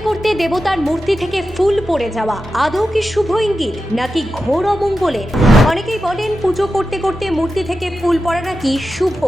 করতে করতে দেবতার মূর্তি থেকে ফুল পড়ে যাওয়া। আদৌ কি শুভ ইঙ্গিত, নাকি ঘোর অমঙ্গলের অনেকেই বলেন, পুজো করতে করতে মূর্তি থেকে ফুল পড়া নাকি শুভ।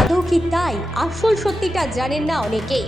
আদৌ কি তাই? আসল সত্যিটা জানেন না অনেকে।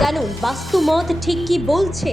জানুন, বাস্তুমত ঠিক কি বলছে?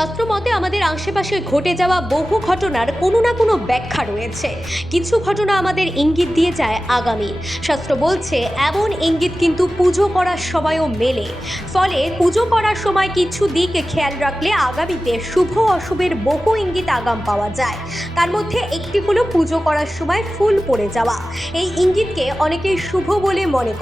শাস্ত্র মতে আমাদের আশেপাশে ঘটে যাওয়া বহু ঘটনার কোনো না কোনো ব্যাখ্যা রয়েছে। কিছু ঘটনা আমাদের ইঙ্গিত দিয়ে যায় আগামী। শাস্ত্র বলছে, এমন ইঙ্গিত কিন্তু পুজো করার সময়ও মেলে। ফলে পুজো করার সময় কিছু দিক খেয়াল রাখলে আগামীতে শুভ অশুভের বহু ইঙ্গিত আগাম পাওয়া যায়। তার মধ্যে একটি হলো পুজো করার সময় ফুল পড়ে যাওয়া। এই ইঙ্গিতকে অনেকেই শুভ বলে মনে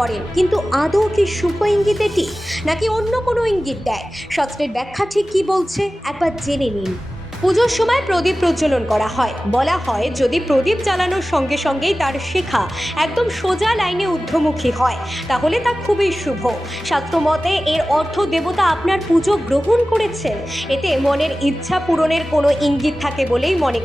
করেন, কিন্তু আদৌ কি শুভ ইঙ্গিত এটি? নাকি অন্য কোনো ইঙ্গিত দেয়? শাস্ত্রের ব্যাখ্যা ঠিক কি বলছে? একবার জেনে নিন। পুজোর সময় প্রদীপ প্রজ্বলন করা হয়। বলা হয়, যদি প্রদীপ জ্বালানোর সঙ্গে সঙ্গেই তার শেখা একদম সোজা লাইনে ঊর্ধ্বমুখী হয়, তাহলে তা খুবই শুভ। শাস্ত্রমতে এর অর্থ দেবতা আপনার পুজো গ্রহণ করেছেন। এতে মনের ইচ্ছা পূরণের কোনো ইঙ্গিত থাকে বলেই মনে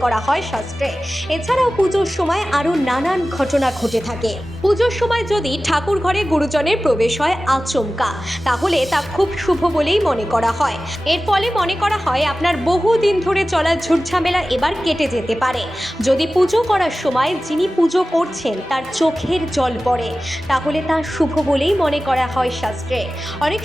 করা হয় শাস্ত্রে। এছাড়াও পুজোর সময় আরও নানান ঘটনা ঘটে থাকে। পুজোর সময় যদি ঠাকুর ঘরে গুরুজনের প্রবেশ হয় আচমকা, তাহলে তা খুব শুভ বলেই মনে করা হয়। এর ফলে মনে করা হয় আপনার বহু দিন ধরে চলা ঝুটঝামেলা এবার কেটে যেতে পারে। যদি পুজো করার সময় যিনি পুজো করছেন তার চোখের জল পড়ে, তাহলে তা শুভ বলেই মনে করা হয় শাস্ত্রে। অনেক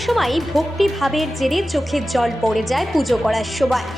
সময় ভক্তিভাবের জেরে চোখের জল পড়ে যায় পুজো করার সময়।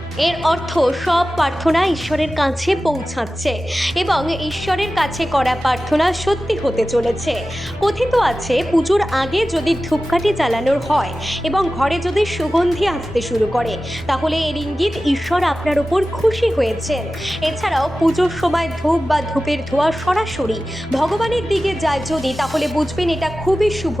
এর অর্থ সব প্রার্থনা ঈশ্বরের কাছে পৌঁছাচ্ছে এবং ঈশ্বরের কাছে করা প্রার্থনা সত্যি হতে চলেছে। কথিত আছে, পুজোর আগে যদি ধূপকাঠি জ্বালানোর হয় এবং ঘরে যদি সুগন্ধি আসতে শুরু করে, তাহলে এর ইঙ্গিত ঈশ্বর আপনার ওপর খুশি হয়েছেন। এছাড়াও পুজোর সময় ধূপ বা ধূপের ধোঁয়া সরাসরি ভগবানের দিকে যায় যদি, তাহলে বুঝবেন এটা খুবই শুভ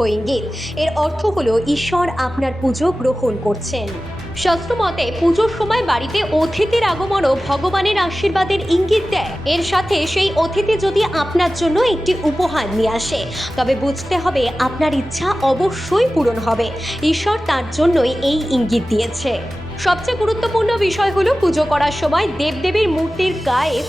ইঙ্গিত। এর অর্থ হলো ঈশ্বর আপনার পুজো গ্রহণ করছেন। শাস্ত্রমতে পুজোর সময় বাড়িতে অতিথির আগমনও ভগবানের আশীর্বাদের ইঙ্গিত দেয়। এর সাথে সেই অতিথি যদি আপনার জন্য একটি উপহার নিয়ে আসে, তবে বুঝতে হবে আপনার ইচ্ছা অবশ্যই পূরণ হবে। ঈশ্বর তার জন্যই এই ইঙ্গিত দিয়েছে। সবচেয়ে গুরুত্বপূর্ণ বিষয় হলো পুজো করার সময় দেবদেবীর মূর্তির গায়ে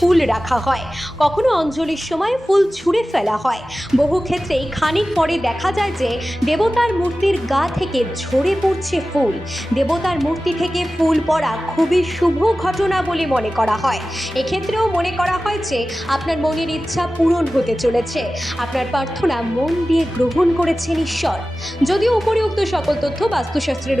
ফুল রাখা হয়। কখনো অঞ্জলির সময় ফুল ছুঁড়ে ফেলা হয়। বহু ক্ষেত্রেই খানিক পরে দেখা যায় যে দেবতার মূর্তির গা থেকে ঝরে পড়ছে ফুল। দেবতার মূর্তি থেকে ফুল পড়া খুবই শুভ ঘটনা বলে মনে করা হয়। এক্ষেত্রেও মনে করা হয় যে আপনার মনের ইচ্ছা পূরণ হতে চলেছে। আপনার প্রার্থনা মন দিয়ে গ্রহণ করেছেন ঈশ্বর। যদিও উপরিউক্ত সকল তথ্য বাস্তুশাস্ত্রের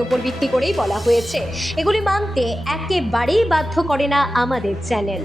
উপর ভিত্তি করেই বলা হয়েছে। এগুলি মানতে একেবারেই বাধ্য করে না আমাদের চ্যানেল।